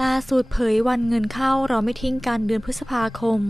ล่าสุดเผยวันเงินเข้าเราไม่ทิ้งกันเดือนพฤษภาคม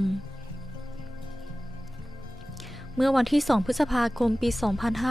เมื่อวันที่ 2 พฤษภาคม ปี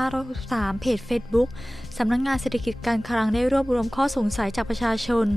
2563 เพจ Facebook สำนักงงานเศรษฐกิจการคลังได้รวบรวมข้อสงสัยจากประชาชน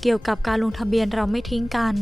เกี่ยวกับการลงทะเบียนเราไม่ทิ้งกัน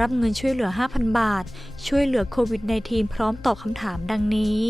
รับเงินช่วยเหลือ 5,000 บาท ช่วยเหลือโควิด -19 พร้อมตอบคำถามดังนี้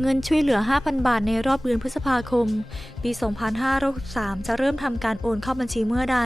เงินช่วยเหลือ 5,000 บาทในรอบเดือนพฤษภาคม ปี 2563 จะเริ่มทำการโอนเข้าบัญชีเมื่อใด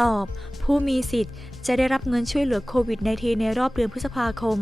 ตอบ ผู้มีสิทธิ์ จะได้รับเงินช่วยเหลือโควิด -19 ในรอบเดือนพฤษภาคม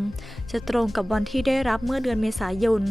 จะตรงกับวันที่ได้รับเมื่อเดือนเมษายน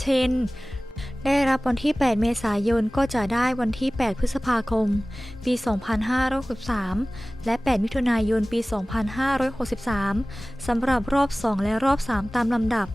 เช่น ได้รับวันที่ 8 เมษายนก็จะได้วันที่ 8 พฤษภาคม ปี 2563 และ 8 มิถุนายน ปี 2563 สำหรับรอบ 2 และรอบ 3 ตามลำดับ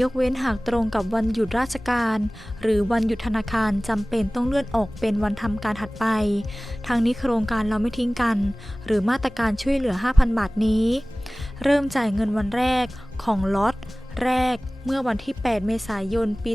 ยกเว้นหากตรงกับวันหยุดราชการ หรือวันหยุดธนาคารจำเป็นต้องเลื่อนออกเป็นวันทำการถัดไป ทางนี้โครงการเราไม่ทิ้งกัน หรือมาตรการช่วยเหลือ 5,000 บาทนี้ เริ่มจ่ายเงินวันแรกของล็อต แรกเมื่อวันที่ 8 เมษายน ปี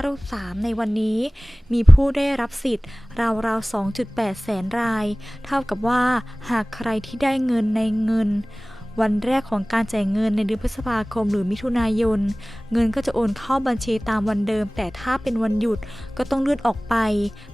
2563ในวันนี้ มีผู้ได้รับสิทธิ์ราวๆ 2.8 แสนราย เท่ากับว่าหากใครที่ได้เงินในเงิน วันแรกของการจ่ายเงินในเดือนพฤษภาคมหรือมิถุนายน เงินก็จะโอนเข้าบัญชีตามวันเดิม แต่ถ้าเป็นวันหยุดก็ต้องเลื่อนออกไป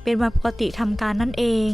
เป็นวันปกติทำการนั่นเอง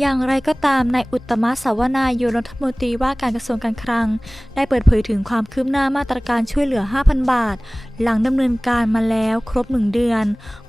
อย่างไรก็ตามนายอุตมะสาวนายโยรัฐมนตรีว่าการกระทรวงการคลัง ได้เปิดเผยถึงความคืบหน้ามาตรการช่วยเหลือ 5,000 บาท หลังดำเนินการมาแล้วครบ 1 เดือน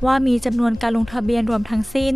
ว่ามีจำนวนการลงทะเบียนรวมทั้งสิ้น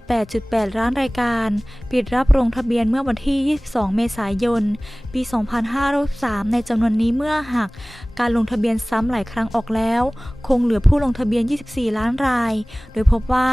28.8 ล้านรายการ ปิดรับลงทะเบียนเมื่อวันที่ 22 เมษายน ปี 2563 ในจำนวนนี้เมื่อหากการลงทะเบียนซ้ำหลายครั้งออกแล้ว คงเหลือผู้ลงทะเบียน 24 ล้านราย โดยพบว่า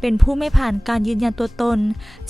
เป็นผู้ไม่ผ่านการยืนยันตัวตน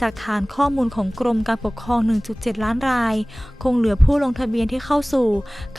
จากฐานข้อมูลของกรมการปกครอง 1.7 ล้านราย คงเหลือผู้ลงทะเบียนที่เข้าสู่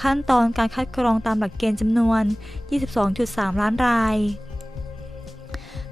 ขั้นตอนการคัดกรองตามหลักเกณฑ์จำนวน 22.3 ล้านราย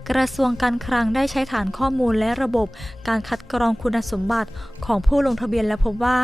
กระทรวงการคลังได้ใช้ฐานข้อมูลและระบบการคัดกรองคุณสมบัติของผู้ลงทะเบียนและพบว่า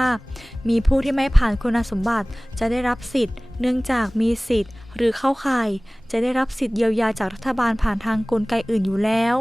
มีผู้ที่ไม่ผ่านคุณสมบัติจะได้รับสิทธิ์ เนื่องจากมีสิทธิ์ หรือเข้าข่าย จะได้รับสิทธิ์เยียวยาจากรัฐบาลผ่านทางกลไกอื่นอยู่แล้ว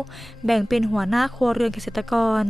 แบ่งเป็นหัวหน้าครัวเรือนเกษตรกร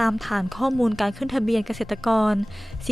ตามฐานข้อมูลการขึ้นทะเบียนเกษตรกร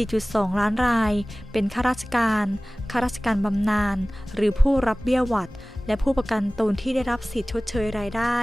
4.2 ล้านราย เป็นข้าราชการ ข้าราชการบำนาญ หรือผู้รับเบี้ยหวัด และผู้ประกันตนที่ได้รับสิทธิชดเชยรายได้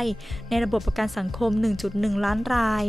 ในระบบประกันสังคม 1.1 ล้านราย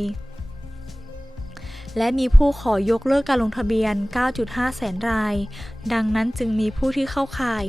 และมีผู้ขอยกเลิกการลงทะเบียน 9.5 แสนราย ดังนั้นจึงมีผู้ที่เข้าข่าย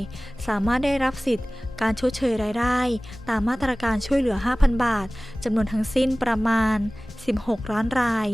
สามารถได้รับสิทธิ์ การชดเชยรายได้ ตามมาตรการช่วยเหลือ 5,000 บาทจำนวนทั้งสิ้นประมาณ 16 ล้านราย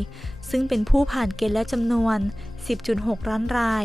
ซึ่งเป็นผู้ผ่านเกณฑ์และจำนวน 10.6 ล้านราย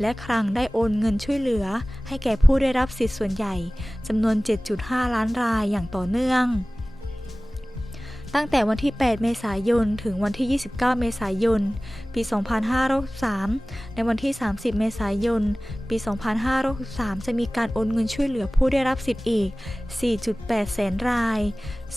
และครั้งได้โอนเงินช่วยเหลือ ให้แก่ผู้ได้รับสิทธิ์ส่วนใหญ่จำนวน 7.5 ล้านรายอย่างต่อเนื่อง ตั้งแต่วันที่ 8 เมษายน ถึงวันที่ 29 เมษายน ปี 2563 ในวันที่ 30 เมษายน ปี 2563 จะมีการโอนเงินช่วยเหลือผู้ได้รับสิทธิ์อีก 4.8 แสนราย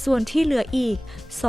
ส่วนที่เหลืออีก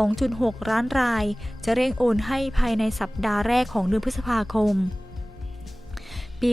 2.6 ล้านราย จะเร่งโอนให้ภายในสัปดาห์แรกของเดือนพฤษภาคม ปี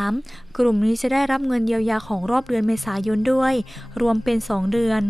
63 กลุ่มนี้จะได้รับเงินเยียวยาของรอบเดือนเมษายนด้วย รวมเป็น 2 เดือน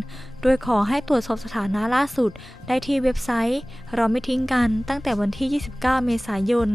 โดยขอให้ตรวจสอบสถานะล่าสุด ได้ที่เว็บไซต์ เราไม่ทิ้งกันตั้งแต่วันที่ 29 เมษายน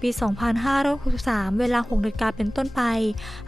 ปี 2563 เวลา6นาฬิกาเป็นต้นไป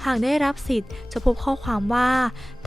หากได้รับสิทธิ์จะพบข้อความว่า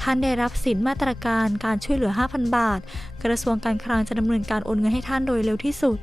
ท่านได้รับสิทธิ์มาตรการการช่วยเหลือ 5,000 บาท กระทรวงการคลังจะดำเนินการโอนเงินให้ท่านโดยเร็วที่สุด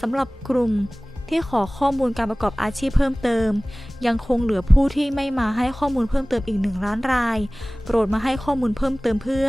สำหรับกลุ่ม ที่ขอข้อมูลการประกอบอาชีพเพิ่มเติม ยังคงเหลือผู้ที่ไม่มาให้ข้อมูลเพิ่มเติมอีกหนึ่งล้านราย โปรดมาให้ข้อมูลเพิ่มเติมเพื่อ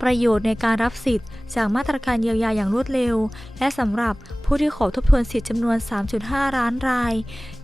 ประโยชน์ในการรับสิทธิ์ จากมาตรการเยียวยาอย่างรวดเร็ว และสำหรับผู้ที่ขอทบทวนสิทธิ์จำนวน 3.5 ล้านราย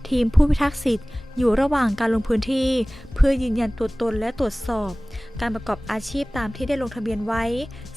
ทีมผู้พิทักษ์สิทธิ์อยู่ระหว่างการลงพื้นที่ เพื่อยืนยันตัวตนและตรวจสอบ การประกอบอาชีพตามที่ได้ลงทะเบียนไว้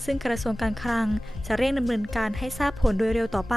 ซึ่งกระทรวงการคลังจะเร่งดำเนินการให้ทราบผลโดยเร็วต่อไป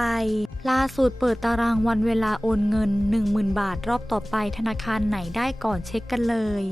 ล่าสุดเปิดตารางวันเวลาโอนเงิน 10,000 บาทรอบต่อไป ธนาคารไหนได้ก่อนเช็คกันเลย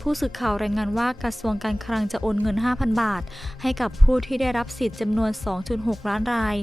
ผู้สื่อข่าวรายงานว่ากระทรวงการคลังจะโอนเงิน 5,000 บาท ให้กับผู้ที่ได้รับสิทธิจำนวน 2.6 ล้านราย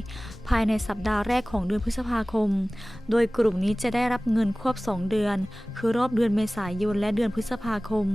ภายในสัปดาห์แรกของเดือนพฤษภาคม โดยกลุ่มนี้จะได้รับเงินควบ 2 เดือน คือรอบเดือนเมษายนและเดือนพฤษภาคม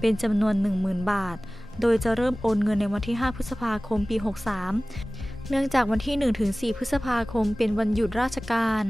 เป็นจำนวน 10,000 บาท โดยจะเริ่มโอนเงินในวันที่ 5 พฤษภาคมปี 63เนื่องจากวันที่ 1-4 พฤษภาคมเป็นวันหยุดราชการ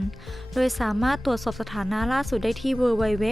โดยสามารถตรวจสอบสถานะล่าสุดได้ที่ www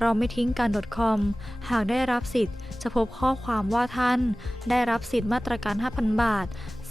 เราไม่ทิ้งกัน .com หากได้รับสิทธิ์ จะพบข้อความว่าท่าน ได้รับสิทธิ์มาตรการ 5,000 บาท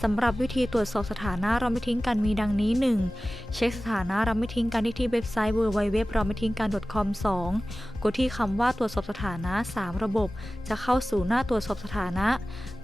สำหรับวิธีตรวจสอบสถานะเราไม่ทิ้งกันมีดังนี้ 1. เช็คสถานะเราไม่ทิ้งกันที่ที่เว็บไซต์ www เราไม่ทิ้งกัน .com 2. กดที่คำว่าตรวจสอบสถานะ 3 ระบบ จะเข้าสู่หน้าตรวจสอบสถานะ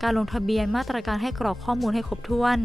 การลงทะเบียนมาตรการให้กรอกข้อมูลให้ครบถ้วน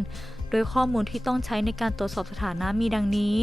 โดยข้อมูลที่ต้องใช้ในการตรวจสอบสถานะมีดังนี้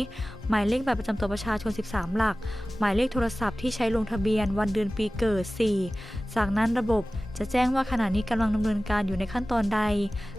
หมายเลขบัตรประจำตัวประชาชน 13 หลัก หมายเลขโทรศัพท์ที่ใช้ลงทะเบียนวันเดือนปีเกิด 4 จากนั้นระบบจะแจ้งว่าขณะนี้กำลังดำเนินการอยู่ในขั้นตอนใด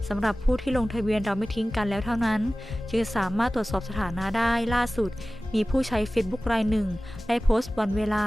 สำหรับผู้ที่ลงทะเบียนเราไม่ทิ้งกันแล้วเท่านั้น จึงสามารถตรวจสอบสถานะได้ล่าสุด มีผู้ใช้ Facebook รายหนึ่ง ได้โพสต์วันเวลา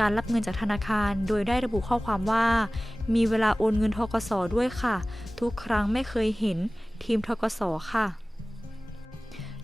การรับเงินจากธนาคาร โดยได้ระบุข้อความว่า มีเวลาโอนเงินทกสด้วยค่ะ ทุกครั้งไม่เคยเห็น ทีมทกสค่ะ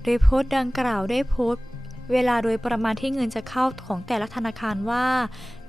โดยโพสต์ดังกล่าวได้โพสต์ เวลาโดยประมาณที่เงินจะเข้าของแต่ละธนาคารว่า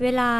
เวลา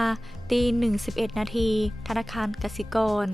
ตีหนึ่งสิบเอ็ดนาทีธนาคารกสิกร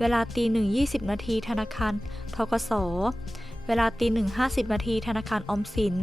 เวลาตีหนึ่งยี่สิบนาทีธนาคารทกสเวลาตีหนึ่งห้าสิบนาทีธนาคารออมสิน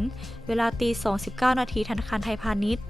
เวลาตีสองสิบเก้านาทีธนาคารไทยพาณิชย์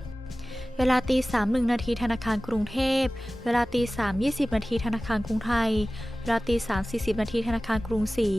เวลาตีสามหนึ่งนาทีธนาคารกรุงเทพ เวลาตีสามยี่สิบนาทีธนาคารกรุงไทย เวลาตีสามสี่สิบนาทีธนาคารกรุงศรี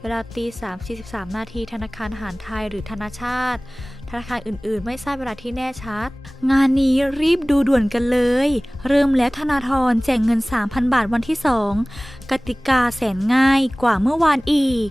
เวลาตีสามสี่สิบสามนาทีธนาคารหารไทยหรือธนาชาติ ธนาคารอื่น ๆ ไม่ทราบเวลาที่แน่ชัด งานนี้รีบดูด่วนกันเลย เริ่มแล้วธนาธรแจกเงิน 3,000 บาทวันที่ 2 กติกาแสนง่ายกว่าเมื่อวานอีก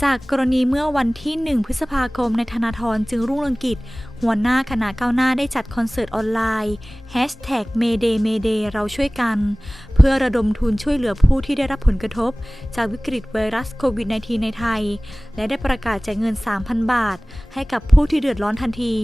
จากกรณีเมื่อวันที่ 1 พฤษภาคมในธนาธรจึงรุ่งเรืองกิจ หัวหน้าคณะก้าวหน้าได้จัดคอนเสิร์ตออนไลน์ Hashtag Mayday Mayday เราช่วยกัน เพื่อระดมทุนช่วยเหลือผู้ที่ได้รับผลกระทบ จากวิกฤตไวรัสโควิด -19 ในไทย และได้ประกาศแจกเงิน 3,000 บาท ให้กับผู้ที่เดือดร้อนทันที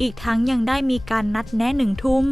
อีกทั้งยังได้มีการนัดแนะหนึ่งทุ่ม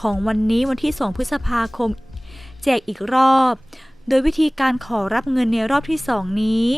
ของวันนี้วันที่ 2 พฤษภาคม แจกอีกรอบ โดยวิธีการขอรับเงินในรอบที่ 2 นี้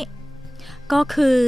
ก็คือ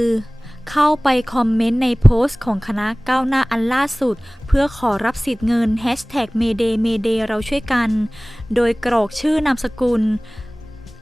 เข้าไปคอมเมนต์ในโพสต์ของคณะก้าวหน้าอันล่าสุด เพื่อขอรับสิทธิ์เงิน Hashtag Mayday Mayday เราช่วยกัน โดยกรอกชื่อนามสกุล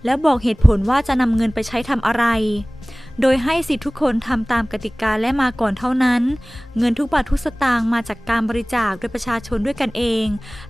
และบอกเหตุผลว่าจะนำเงินไปใช้ทำอะไร โดยให้สิทธิทุกคนทำตามกติกาและมาก่อนเท่านั้น เงินทุกบาททุกสตางค์มาจากการบริจาคโดยประชาชนด้วยกันเอง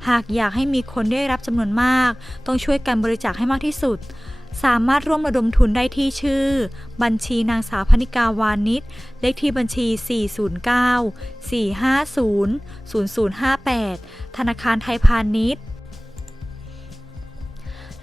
หากอยากให้มีคนได้รับจำนวนมาก ต้องช่วยกันบริจาคให้มากที่สุด สามารถร่วมระดมทุนได้ที่ชื่อ บัญชีนางสาวพนิกาวานิชเลขที่บัญชี 409 450 0058 ธนาคารไทยพาณิชย์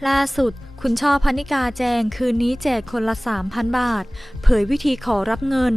ล่าสุดคุณช่อพนิกาแจงคืนนี้แจกคนละ 3,000 บาท เผยวิธีขอรับเงิน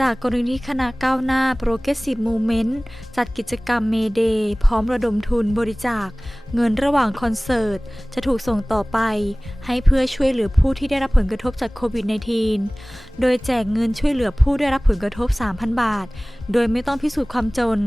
จากกรณีคณะก้าวหน้า Progressive Movement จัดกิจกรรมเมเดย์พร้อมระดมทุนบริจาค เงินระหว่างคอนเสิร์ต จะถูกส่งต่อไป ให้เพื่อช่วยเหลือผู้ที่ได้รับผลกระทบจากโควิด -19 โดยแจกเงินช่วยเหลือผู้ได้รับผลกระทบ 3,000 บาท โดยไม่ต้องพิสูจน์ความจน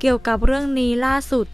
เกี่ยวกับเรื่องนี้ล่าสุด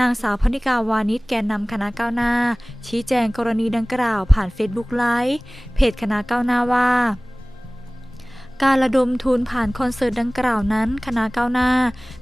นางสาวพนิกาวานิชแกนนำคณะก้าวหน้า ชี้แจงกรณีดังกล่าวผ่านเฟซบุ๊กไลฟ์เพจคณะก้าวหน้าว่า การระดมทุนผ่านคอนเสิร์ตดังกล่าวนั้น คณะก้าวหน้า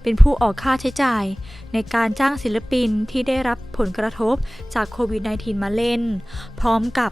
เป็นผู้ออกค่าใช้จ่าย ในการจ้างศิลปินที่ได้รับผลกระทบจากโควิด -19 มาเล่น พร้อมกับ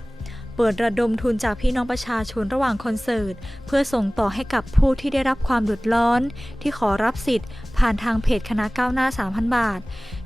เปิดระดมทุนจากพี่น้องประชาชนระหว่างคอนเสิร์ต เพื่อส่งต่อให้กับผู้ที่ได้รับความเดือดร้อน ที่ขอรับสิทธิ์ ผ่านทางเพจคณะก้าวหน้า 3,000 บาท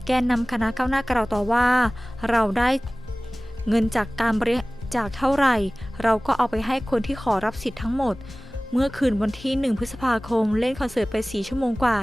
แกนนำคณะก้าวหน้ากล่าวต่อว่า เราได้เงินจากการบริจาคเท่าไหร่ เราก็เอาไปให้คนที่ขอรับสิทธิ์ทั้งหมด เมื่อคืนวันที่ 1 พฤษภาคมเล่นคอนเสิร์ตไป 4 ชั่วโมงกว่า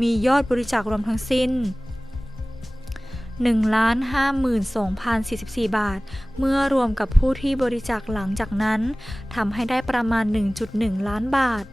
มียอดบริจาครวมทั้งสิ้น 1,52,044 บาท เมื่อรวมกับผู้ที่บริจาคหลังจากนั้นทำให้ได้ประมาณ 1.1 ล้านบาท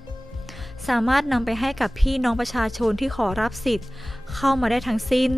สามารถนำไปให้กับพี่น้องประชาชนที่ขอรับสิทธิ์ เข้ามาได้ทั้งสิ้น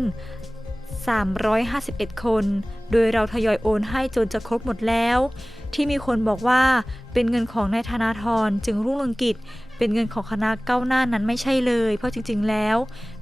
351 คน โดยเราทยอยโอนให้จนจะครบหมดแล้ว ที่มีคนบอกว่าเป็นเงินของนายธนาธรจึงรุ่งเรืองกิจ เป็นเงินของคณะก้าวหน้านั้นไม่ใช่เลย เพราะจริง ๆ แล้ว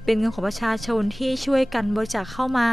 เป็นเงินของประชาชนที่ช่วยกันบริจาคเข้ามา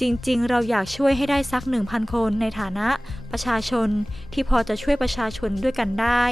จริง ๆ เราอยากช่วยให้ได้สัก 1,000 คนในฐานะประชาชนที่พอจะช่วยประชาชนด้วยกันได้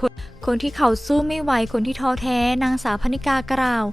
คนคนที่เขาสู้ไม่ไหว คนที่ท้อแท้ นางสาวพนิกากล่าว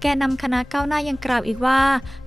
แกนำคณะก้าวหน้ายังกล่าวอีกว่า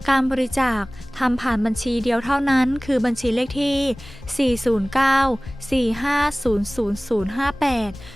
การบริจาคทำผ่านบัญชีเดียวเท่านั้น คือบัญชีเลขที่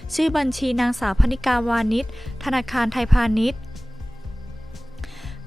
409-450058ชื่อบัญชีนางสาวพนิกาวานิชธนาคารไทยพาณิชย์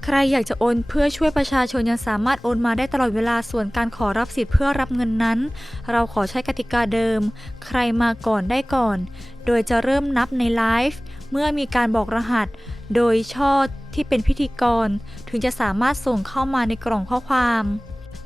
ใครอยากจะโอนเพื่อช่วยประชาชนยังสามารถโอนมาได้ตลอดเวลาส่วนการขอรับสิทธิ์เพื่อรับเงินนั้น เราขอใช้กติกาเดิม ใครมาก่อนได้ก่อน โดยจะเริ่มนับในไลฟ์เมื่อมีการบอกรหัส โดยช่อที่เป็นพิธีกร ถึงจะสามารถส่งเข้ามาในกล่องข้อความ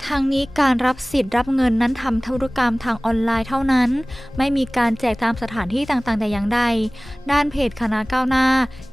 ทางนี้การรับสิทธิ์รับเงินนั้นทำธุรกรรมทางออนไลน์เท่านั้น ไม่มีการแจกตามสถานที่ต่างๆ แต่อย่างใด ด้านเพจคณะก้าวหน้า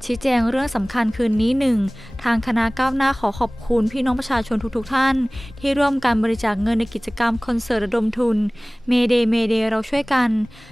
ชี้แจงเรื่องสำคัญคืนนี้หนึ่งทางคณะก้าวหน้าขอขอบคุณพี่น้องประชาชนทุกๆท่าน ที่ร่วมการบริจาคเงินในกิจกรรมคอนเสิร์ตระดมทุนเมเดเมเดเราช่วยกัน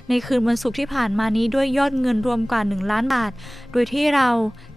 ในคืนวันศุกร์ที่ผ่านมานี้ด้วยยอดเงินรวมกว่า 1 ล้านบาท โดยที่เรา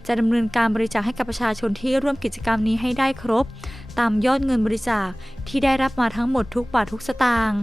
จะดำเนินการบริจาคให้กับประชาชนที่ร่วมกิจกรรมนี้ให้ได้ครบ ตามยอดเงินบริจาคที่ได้รับมาทั้งหมดทุกบาททุกสตางค์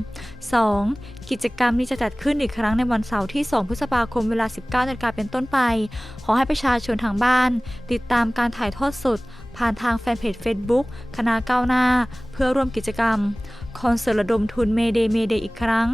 2. กิจกรรมนี้จะจัดขึ้นอีกครั้งในวันเสาร์ที่ 2 พฤษภาคมเวลา 19นาฬิกาเป็นต้นไป ขอให้ประชาชนทางบ้าน ติดตามการถ่ายทอดสด ผ่านทางแฟนเพจ Facebook คณะก้าวหน้า เพื่อร่วมกิจกรรม คอนเสิร์ตระดมทุนเมเดเมเดอีกครั้ง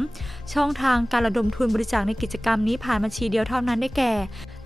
3. ช่องทางการระดมทุนบริจาคในกิจกรรมนี้ผ่านบัญชีเดียวเท่านั้นได้แก่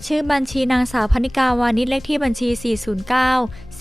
ชื่อบัญชีนางสาวพนิกาวานิชเลขที่บัญชี 409 450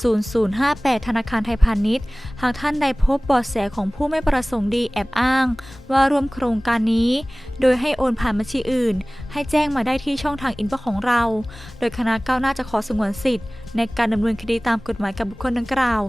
0058 ธนาคารไทยพาณิชย์ หากท่านใดพบเบาะแสของผู้ไม่ประสงค์ดีแอบอ้าง ว่าร่วมโครงการนี้ โดยให้โอนผ่านบัญชีอื่น ให้แจ้งมาได้ที่ช่องทางอินบ็อกของเรา โดยคณะก้าวหน้าจะขอสงวนสิทธิ์ ในการดำเนินคดีตามกฎหมายกับบุคคลดังกล่าว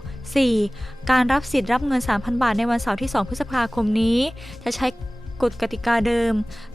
4. การรับสิทธิ์รับเงิน 3,000 บาทในวันเสาร์ที่ 2 พฤษภาคมนี้ จะใช้ กฎกติกาเดิม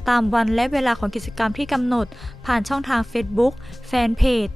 ตามวันและเวลาของกิจกรรมที่กำหนด ผ่านช่องทาง Facebook แฟนเพจ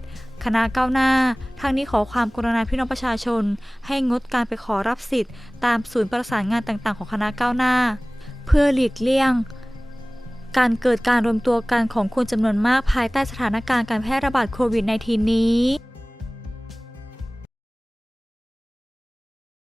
คณะก้าวหน้า ทางนี้ขอความกรุณาพี่น้องประชาชน ให้งดการไปขอรับสิทธิ์ ตามศูนย์ประสานงานต่าง ๆ ของคณะก้าวหน้า เพื่อหลีกเลี่ยง การเกิดการรวมตัวกันของคนจำนวนมากภายใต้สถานการณ์การแพร่ระบาดโควิด -19 นี้